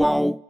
whoa.